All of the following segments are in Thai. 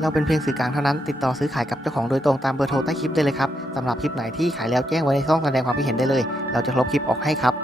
เราเป็นเพียงสื่อกลางเท่านั้น ติดต่อซื้อขายกับเจ้าของโดยตรงตามเบอร์โทรใต้คลิปได้เลยครับสำหรับคลิปไหนที่ขายแล้วแจ้งไว้ในช่องแสดงความคิดเห็นได้เลย เราจะลบคลิปออกให้ครับ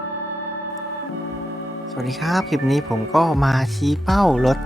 สวัสดีครับคลิปนี้ผมก็มาชี้เป้ารถ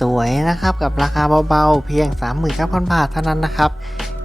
สวยๆนะครับกับราคาเบาๆเพียง 39,000 บาทเท่านั้นนะครับ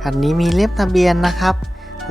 คันนี้มีเล่มทะเบียนนะครับ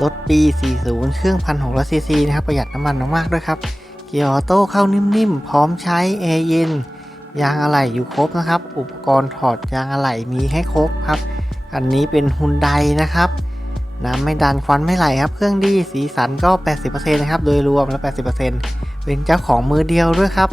รถปี 40 เครื่อง 1,600ซีซีนะครับประหยัดน้ำมันมากๆด้วยครับเกียร์ออโต้เข้านิ่มๆ พร้อมใช้แอร์เย็น ยางอะไหล่อยู่ครบนะครับ อุปกรณ์ถอดยางอะไหล่มีให้ครบครับ อันนี้เป็นฮุนไดนะครับ น้ำไม่ดันควันไม่ไหลครับ เครื่องดีสีสันก็ 80%นะครับ โดยรวมแล้ว 80%เป็นเจ้าของมือเดียวด้วยครับ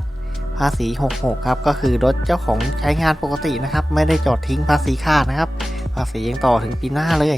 ภาษี 66 ครับ ก็คือรถเจ้าของใช้งานปกตินะครับ ไม่ได้จอดทิ้งภาษีขาดนะครับ ภาษียังต่อถึงปีหน้าเลย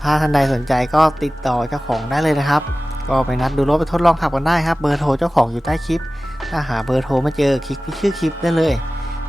ถ้าท่านใดสนใจก็ติดต่อเจ้าของได้เลยนะครับ ก็ไปนัดดูรถไปทดลองขับกันได้ครับ เบอร์โทรเจ้าของอยู่ใต้คลิป ถ้าหาเบอร์โทรไม่เจอคลิกที่ชื่อคลิปได้เลย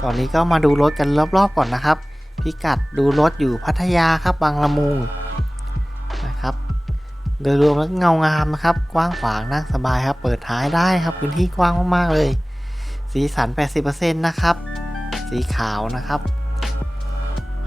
ตอนนี้ก็มาดูรถกันรอบๆก่อนนะครับ พิกัดดูรถอยู่พัทยาครับบางละมุงนะครับ โดยรวมแล้วเงางามนะครับ กว้างขวางนั่งสบายครับ เปิดท้ายได้ครับพื้นที่กว้างมากๆเลย สีสัน 80%นะครับ สีขาวนะครับ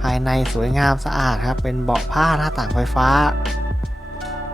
ภายในสวยงามสะอาดครับ เป็นเบาะผ้าหน้าต่างไฟฟ้า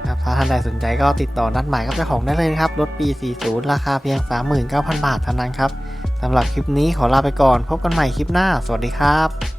ครับถ้าท่านใดสนใจก็ติดต่อนัดหมายกับเจ้าของได้เลยนะครับ รถปี 40 ราคาเพียง 39,000 บาทเท่านั้นครับสำหรับคลิปนี้ขอลาไปก่อน พบกันใหม่คลิปหน้า สวัสดีครับ